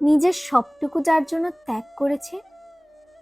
নিজের সবটুকু যার জন্য ত্যাগ করেছে,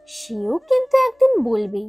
সেও কিন্তু একদিন বলবেই।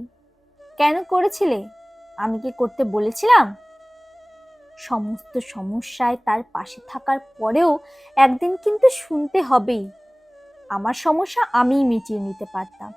কেন করেছিলে? আমি কি করতে বলেছিলাম? সমস্ত সমস্যায় তার পাশে থাকার পরেও একদিন কিন্তু শুনতে হবেই। আমার সমস্যা আমিই মিটিয়ে নিতে পারতাম,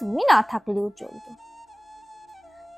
তুমি না থাকলেও চলতো।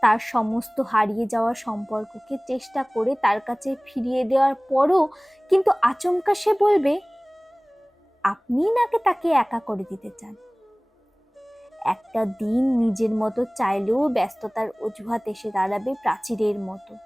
তার সমস্ত হারিয়ে যাওয়া সম্পর্ককে চেষ্টা করে তার কাছে ফিরিয়ে দেওয়ার পরও কিন্তু আচমকা সে বলবে আপনি নাকি তাকে একা করে দিতে চান? একটা দিন নিজের মতো চাইলেও ব্যস্ততার অজুহাত এসে দাঁড়াবে প্রাচীরের মতো।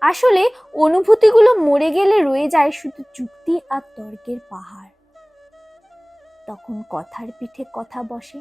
আসলে অনুভূতিগুলো মরে গেলে রয়ে যায় শুধু যুক্তি আর তর্কের পাহাড়। তখন কথার পিঠে কথা বসে।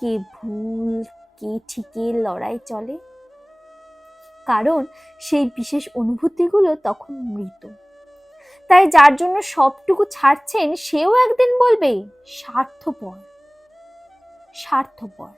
কে ভুল, কে ঠিকের লড়াই চলে। কারণ সেই বিশেষ অনুভূতিগুলো তখন মৃত। তাই যার জন্য সবটুকু ছাড়ছেন, সেও একদিন বলবে, স্বার্থপর স্বার্থপর।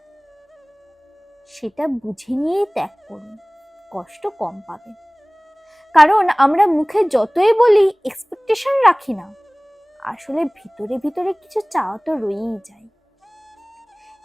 সেটা বুঝে নিয়েই ত্যাগ করুন, কষ্ট কম পাবেন। কারণ আমরা মুখে যতই বলি এক্সপেকটেশন রাখি না। আসলে ভিতরে ভিতরে কিছু চাওয়া তো রয়েই যায়।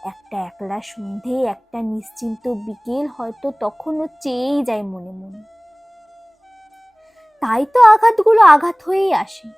একটা একলা সন্ধে একটা নিশ্চিন্ত বিকেল হয়তো তখনও চেয়েই যায় মনে মনে। তাই তো আঘাতগুলো আঘাত হয়েই আসে।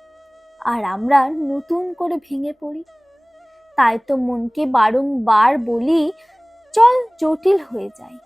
আর আমরা নতুন করে ভেঙে পড়ি। তাই তো মনকে বারংবার বলি, চল জটিল হয়ে যায়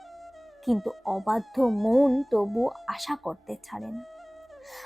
কিন্তু অবাধ্য মন তবু আশা করতে ছাড়ে না।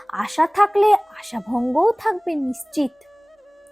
আশা থাকলে আশাভঙ্গও থাকবে নিশ্চিত।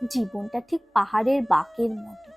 জীবনটা ঠিক পাহাড়ের বাঁকের মতো।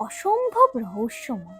অসম্ভব রহস্যময়।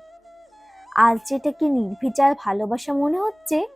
আজ যেটাকে নির্বিচার ভালোবাসা মনে হচ্ছে?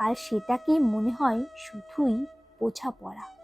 আর সেটাকে মনে হয় শুধুই বোঝাপড়া